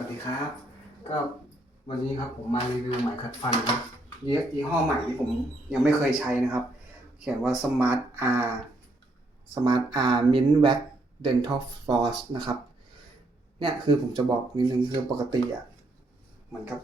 วัสดีครับ ก็วันนี้ครับผมมารีวิวไหมขัดฟันครับยี่ยี่ห้อใหม่ที่ผมยังไม่เคยใช้นะครับ เขียนว่า Smart R Smart R Mint Wax Dental Floss นะครับ เนี่ยคือผมจะบอกนิดนึงคือปกติอะเหมือนกับ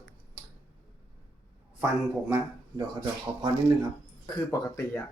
ฟันผมอะเดี๋ยวเดี๋ยวขอพอนิดนึงครับ คือปกติอะ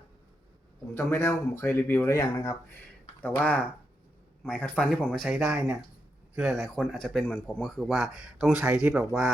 ผมจำไม่ได้ว่าผมเคยรีวิวแล้วยังนะครับ แต่ว่าไหมขัดฟันที่ผมมาใช้ได้เนี่ย คือหลายๆคนอาจจะเป็นเหมือนผมก็คือว่าต้องใช้ที่แบบว่า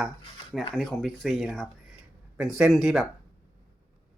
เนี่ยอันนี้ของ Big C นะครับ เป็นเส้นที่แบบ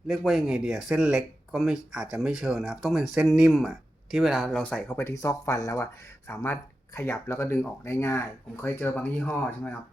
เรียกว่ายังไงเดียเส้นเล็กก็ไม่อาจจะไม่เชิงนะครับ ต้องเป็นเส้นนิ่มอะที่เวลาเราใส่เข้าไปที่ซอกฟันแล้วอะสามารถขยับแล้วก็ดึงออกได้ง่าย ผมเคยเจอบางยี่ห้อใช่ไหมครับ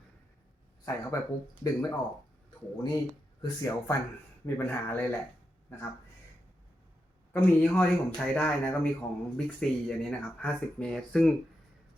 ใส่เข้าไปปุ๊บดึงไม่ออกโถนี่คือเสียวฟันมีปัญหาเลยแหละนะครับ ก็มียี่ห้อที่ผมใช้ได้นะ ก็มีของ Big C อันนี้นะครับ 50 เมตร ซึ่ง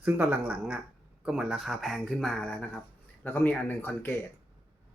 ซึ่งตอนหลังๆอะก็เหมือนราคาแพงขึ้นมาแล้วนะครับ แล้วก็มีอันหนึ่งคอนเกต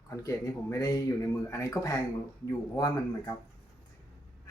คอนเกตนี่ผมไม่ได้อยู่ในมือ อันนี้ก็แพงอยู่เพราะว่ามันเหมือนกับ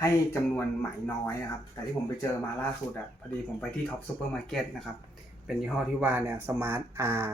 ให้จำนวนไหมน้อยนะครับ แต่ที่ผมไปเจอมาล่าสุดอะพอดีผมไปที่ท็อปซูเปอร์มาร์เก็ตนะครับ เป็นยี่ห้อที่ว่าเนี่ย Smart R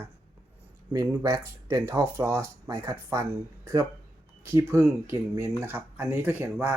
Mint Wax Dental Floss ไหมขัดฟัน เคลือบขี้ผึ้งกลิ่นมิ้นท์นะครับ อันนี้ก็เขียนว่า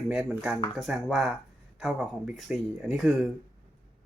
50 เมตรเหมือนกัน ก็แสดงว่าเท่ากับของ Big C อันนี้คือ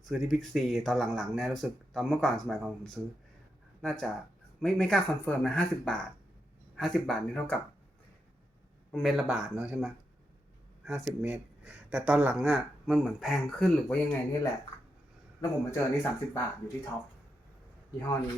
ซื้อที่ Big C ตอนหลังๆเนี่ยรู้สึกตอนเมื่อก่อนสมัยก่อนผมซื้อ น่าจะไม่ไม่กล้าคอนเฟิร์มนะ50บาท50บาทนี่เท่ากับเมตรละบาทเนาะใช่ไหม50เมตร แต่ตอนหลังอะมันเหมือนแพงขึ้นหรือว่ายังไงนี่แหละ แล้วผมมาเจออนนี่30บาทอยู่ที่ท็อปยี่ห้อนี้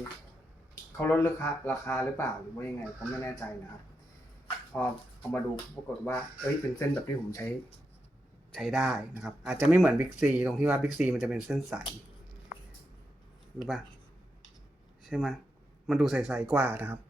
เขาลดราคาราคาหรือเปล่าหรือว่ายังไงผมไม่แน่ใจนะครับ พอเอามาดูปรากฏว่า เอ้ยเป็นเส้นแบบที่ผมใช้ ใช้ได้นะครับ อาจจะไม่เหมือนบิ๊กซีตรงที่ว่าบิ๊กซีมันจะเป็นเส้นใสหรือเปล่าใช่ไหมมันดูใสๆกว่านะครับ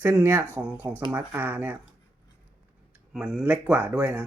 เส้นเนี้ยของของสมาร์ทอาร์เนี่ย เหมือนเล็กกว่าด้วยนะ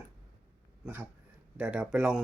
นะครับ เดี๋ยวเดี๋ยวไปลอง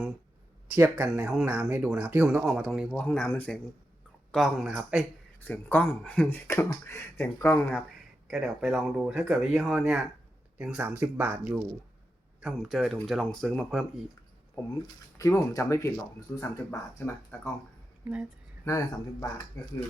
เทียบกันในห้องน้ำให้ดูนะครับ ที่ผมต้องออกมาตรงนี้เพราะห้องน้ำมันเสียงกล้องนะครับ เอ้ยเสียงกล้องเสียงกล้องนะครับ ก็เดี๋ยวไปลองดูถ้าเกิดว่ายี่ห้อเนี่ยยังสามสิบบาทอยู่ ถ้าผมเจอเดี๋ยวผมจะลองซื้อมาเพิ่มอีก ผมคิดว่าผมจำไม่ผิดหรอกผมซื้อสามสิบาทใช่ไหมตากล้อง น่าจะน่าจะสามสิบาทก็คือ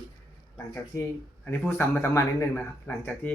หลังจากที่อันนี้พูดซ้ำไปซ้ำมานิดนึงนะครับ หลังจากที่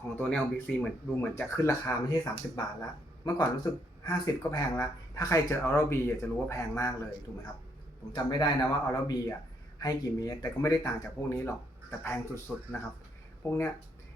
ของตัวเนี้ยของบิ๊กซีเหมือนดูเหมือนจะขึ้นราคาไม่ใช่สามสิบาทละเมื่อก่อนรู้สึกห้าสิบก็แพงละถ้าใครเจอออร์บีจะรู้ว่าแพงมากเลยถูกไหมครับ ผมจำไม่ได้นะว่าออร์บีอะให้กี่เมตร แต่ก็ไม่ได้ต่างจากพวกนี้หรอกแต่แพงสุดๆนะครับ พวกเนี้ย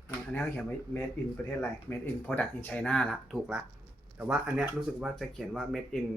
อ่าอันนี้เขาเขียนไว้ made in ประเทศอะไร made in product in China ละถูกละ แต่ว่าอันเนี้ยรู้สึกว่าจะเขียนว่า made in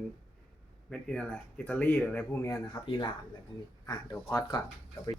made in อะไรอิตาลีหรืออะไรพวกเนี้ยนะครับอิหร่านอะไรพวกนี้อะเดี๋ยวพอดก่อนเดี๋ยวไป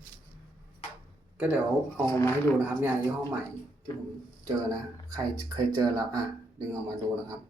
ก็เดี๋ยวเอามาให้ดูนะครับเนี่ยยี่ห้อใหม่ที่ผมเจอนะใครเคยเจอแล้วอะดึงออกมาดูนะครับ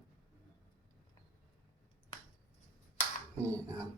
นี่นะครับ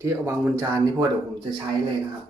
ที่เอาวางบนจานนี่พว่าเดี๋ยวผมจะใช้เลยนะครับ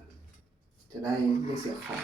จะได้ไม่เสียของ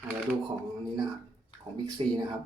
อะเราดูของนี้นะครับของ Big C นะครับ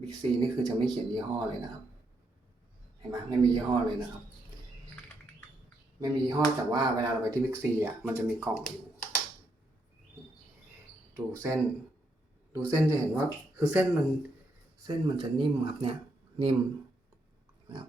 Big C นี่คือจะไม่เขียนยี่ห้อเลยนะครับ เห็นไหมไม่มียี่ห้อเลยนะครับ ไม่มียี่ห้อแต่ว่าเวลาเราไปที่ Big C อะมันจะมีกล่องอยู่ ดูเส้น ดูเส้นจะเห็นว่าคือเส้นมันเส้นมันจะนิ่มครับเนี่ย นิ่มนะครับ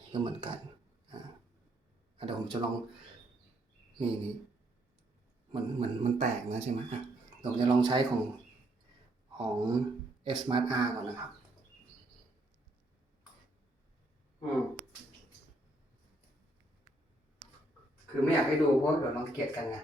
นี่ก็เหมือนกันอ่าอะเดี๋ยวผมจะลองนี่นี่เหมือนเหมือนมันแตกนะใช่ไหมอะเดี๋ยวผมจะลองใช้ของของ Smart R ก่อนนะครับ อืม คือไม่อยากให้ดูเพราะเดี๋ยวน้องเกลียดกันไง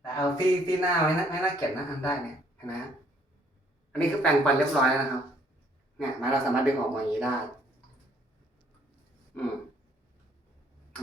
แต่เอาที่ที่หน้าไว้นะไม่น่าเกลียดนะทำได้เนี่ยเห็นไหมฮะอันนี้คือแปรงฟันเรียบร้อยแล้วนะครับ เนี่ยม้เราสามารถดึงออกมาอย่างนี้ได้ อืม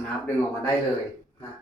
นะครับ ดึงออกมาได้เลยนะ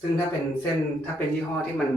ซึ่งถ้าเป็นเส้นถ้าเป็นยี่ห้อที่มัน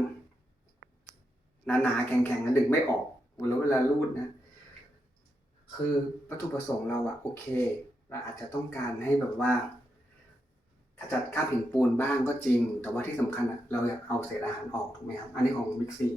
หนาๆแข็งๆนะดึงไม่ออก แล้วเวลารูดนะ คือวัตถุประสงค์เราอะโอเคเราอาจจะต้องการให้แบบว่าขจัดคราบหินปูนบ้างก็จริง แต่ว่าที่สำคัญอะเราอยากเอาเศษอาหารออกถูกไหมครับ อันนี้ของบิ๊กซี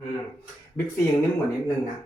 อืมบิ๊กซียังนิ่มกว่านิดนึงนะ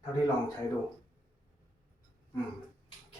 เท่าที่ลองใช้ดู อืมโอเค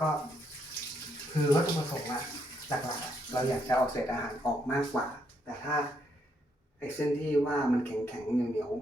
ก็คือวัตถุประสงค์อะหลักๆเราอยากจะเอาเศษอาหารออกมากกว่า แต่ถ้า เส้นที่ว่ามันแข็งๆเหนียว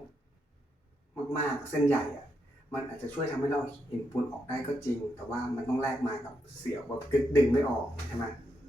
ๆมากๆ เส้นใหญ่อะมันอาจจะช่วยทำให้เราหินปูนออกได้ก็จริง แต่ว่ามันต้องแลกมากับเสียวแบบกึดดึงไม่ออกใช่ไหม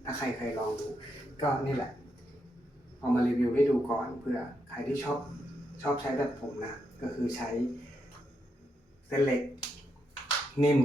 ถ้าใครเคยลองดู ก็นี่แหละ เอามารีวิวให้ดูก่อนเผื่อใครที่ชอบชอบใช้แบบผมนะ ก็คือใช้เส้นเล็กนิ่ม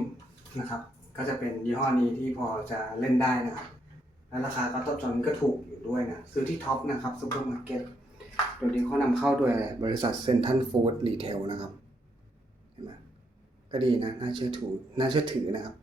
นะครับ ก็จะเป็นยี่ห้อนี้ที่พอจะเล่นได้นะครับ แล้วราคาก็ตอบจนก็ถูกอยู่ด้วยนะ ซื้อที่ท็อปนะครับซูเปอร์มาร์เก็ต โดยที่เขานำเข้าโดยบริษัทเซนทันฟู้ดรีเทลนะครับเห็นไหมก็ดีนะ น่าเชื่อถือน่าเชื่อถือนะครับ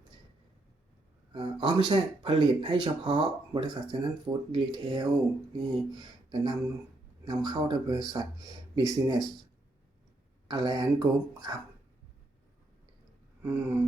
อ๋อไม่ใช่ผลิตให้เฉพาะบริษัทเซนทันฟู้ดรีเทลนี่แต่นำนำเข้าโดยบริษัท Business Alliance Group ครับ อืม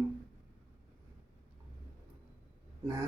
นะ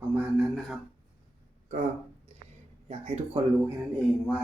ประมาณนั้นนะครับ ก็ อยากให้ทุกคนรู้แค่นั้นเองว่า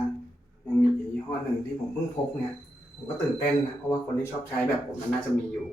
ยังมีอีกยี่ห้อหนึ่งที่ผมเพิ่งพบเนี่ย ผมก็ตื่นเต้นนะเพราะว่าคนที่ชอบใช้แบบผมมันน่าจะมีอยู่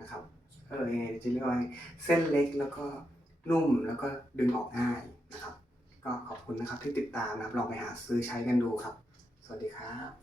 นะครับเออยังไงจะเรียกว่าเส้นเล็กแล้วก็นุ่มแล้วก็ดึงออกง่ายนะครับ ก็ขอบคุณนะครับที่ติดตามนะครับลองไปหาซื้อใช้กันดูครับ สวัสดีครับ